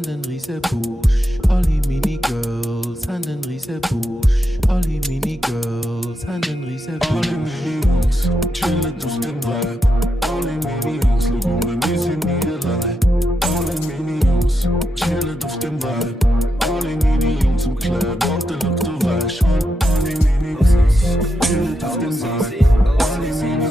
haben einen riesen Busch. Alle meine Girls haben einen riesen Busch. Alle meine Girls haben einen riesen Busch. Alle meine Jungs chillen auf dem Vibe. Alle meine Jungs schauen, wir sind nie allein. Alle meine Jungs chillen auf dem Vibe. Alle meine Jungs im Club, warte, look, du weißt. Alle meine Jungs chillen auf dem Vibe. Alle meine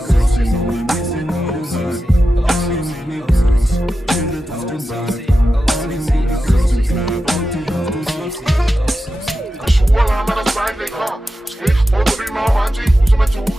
Girls schauen, wir sind nie allein. Alle meine Girls chillen auf dem Vibe.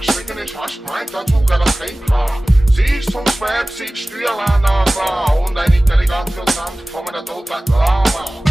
Gestiegen ist, gemeint, der Zug hat das Kind gehabt. Sie ist vom Schwert, sie die Steuerlein klar und ein intelligent Versand von einer toten Lama.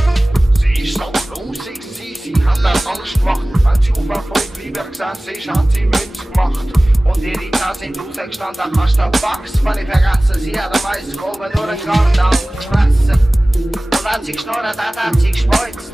Sie ist so blusig, sie, sie hat mir Angst gemacht. Wenn sie auf Erfolg lieber gesessen ist, hat sie Münze gemacht. Und ihre Zähne sind rausgestanden, kannst du Wachs, wenn ich vergessen. Sie hat ein weißes Kolben durch den Garten gefressen. Und wenn sie geschnurrt hat, hat sie gespeuzt.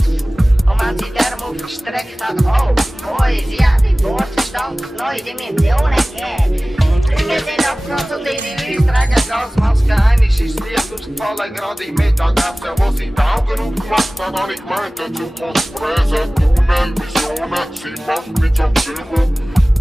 Und wenn sie den Arm aufgestreckt hat, oh, boy, sie hat die Wortstand neue Dimensionen gegeben. Dinge sind abgelassen und ihre Leute tragen Gasmaske. Einmal ist das Licht ausgefallen, gerade im Mittagessen, wo sie die Augen aufgemacht hat, habe ich gemeint, der Zug muss fräsen. Tunnel, Visionen, sie macht mich zum Psycho.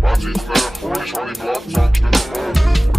Was ist näher vor, ist, habe ich Platz angeschnitten.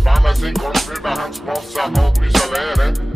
Wenn wir sind, kann schwimmen, haben das Wasser halt müssen leeren.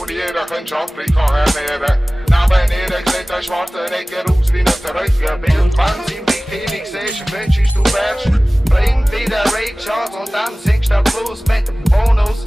Ohne jeder könnte Afrika ernähren. Neben ihr sieht ein schwarzer Neger aus wie ein Röntgenbild. Wenn sie im Bikini siehst, wünschst du wärst. Bring wieder Rage an und dann singst du Blues mit Bonus.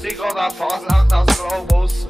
Sie geht auf Fasnacht als Globus.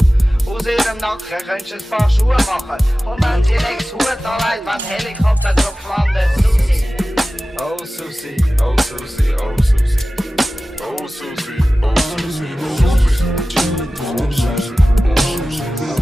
Aus ihrem Nacken könntest du ein paar Schuhe machen. Und wenn sie nichts Hut anlegt, wenn Helikopter drauf landet. Susi. Oh Susie, oh Susie, oh Susie. Oh Susi, oh Susi, oh Susi. Ich habe Augen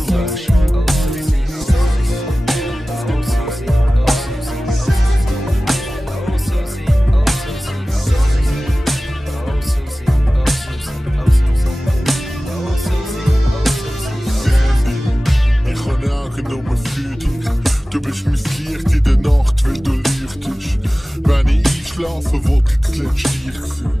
nur für dich. Du bist mein Licht in der Nacht, weil du leuchtest. Wenn ich einschlafe, wollte ich zuletzt dich sehen.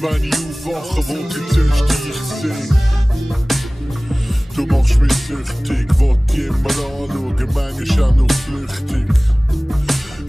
Wenn ich aufwache, wollte ich zuerst dich sehen. Du machst mich süchtig, wollte dich immer anschauen, manchmal auch noch flüchtig.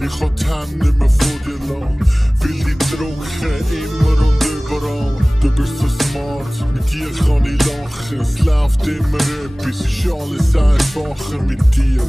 Ich kann die Hände nicht mehr von dir lassen, will dich drucken, immer und überall. Du bist so smart, mit dir kann ich lachen. Es läuft immer etwas, ist alles einfacher mit dir.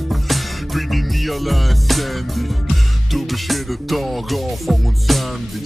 Bin ich nie allein, Sandy. Du bist jeden Tag Anfang und Sandy.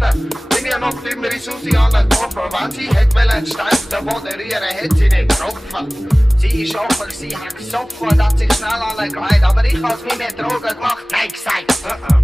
Paar Jahre später bin ich noch immer in Susi angetroffen. Wenn sie hätte wollen, steif den Boden rühren, hätte sie nicht getroffen. Sie ist offen, sie hat gesoffen und hat sich schnell angelegt. Aber ich hab's mit mir Drogen gemacht, nein gesagt. Uh -uh.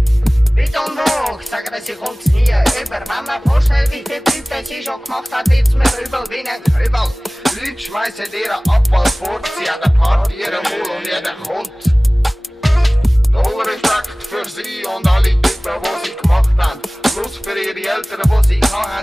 Mit und hoch, sagen sie kommt's nie über. Wenn man vorstellt, wie viele Leute sie schon gemacht hat, wird's mir übel wie ein Krübel. Leute schmeißen ihren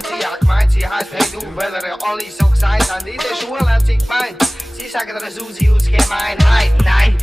sie hat gemeint, sie heisst hey du, weil er alle so gesagt haben. In der Schule hat sie gemeint, sie sagen der Susi aus Gemeinheit. Nein,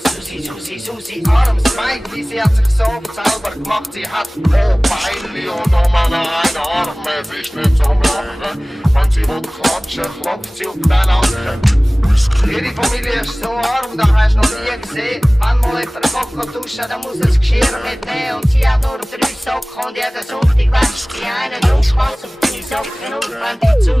Susi, Susi, Susi, armes Mädchen, sie hat sich so selber gemacht. Sie hat oh Beine und nur einen Arm, es ist nicht so machen. Wenn sie will klatschen, klopft sie auf den Nacken. Ihre Familie ist so arm, da hast du noch nie gesehen. Wenn mal jemand Kopf duschen, dann muss er das Geschirr mitnehmen. Und sie hat nur drei Socken und jeden Sonntag wäscht sie einen Duschpass auf deine Socken auf, wenn die zu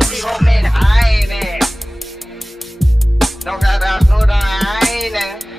sich um ihn heimnehmen. Doch er hast nur einen. Oh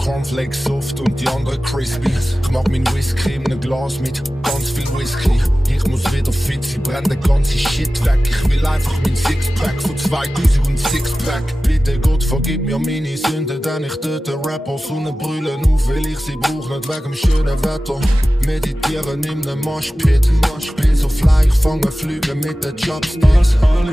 Cornflakes soft und die anderen crispy. Ich mag mein Whisky in einem Glas mit ganz viel Whisky. Ich muss wieder fit sein, brenne den ganzen Shit weg. Ich will einfach mein Sixpack von 2006 Pack. Bitte Gott, vergib mir meine Sünden, denn ich töte Rapper. Sonnenbrüllen auf, weil ich sie brauch, nicht wegen dem schönen Wetter. Meditieren in einem Moshpit. Bin so fly, Fangerflüge mit der Jobstars Alle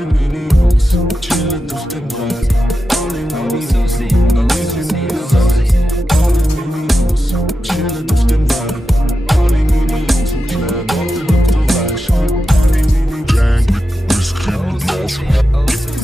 Minions chillen durch den Preis Alle Minions, dann ist sie nie gesagt Alle Minions chillen durch den Vibe Alle Minions, und klein auf den Look, du weißt Alle Minions Gang mit Whisky und Laus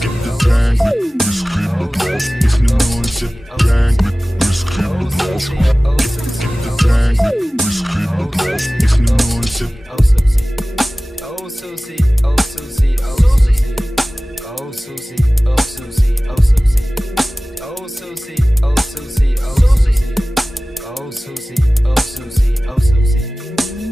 Gib die Gang mit Whisky und Laus Ich nehm nur ein Sip Gang mit Whisky und Laus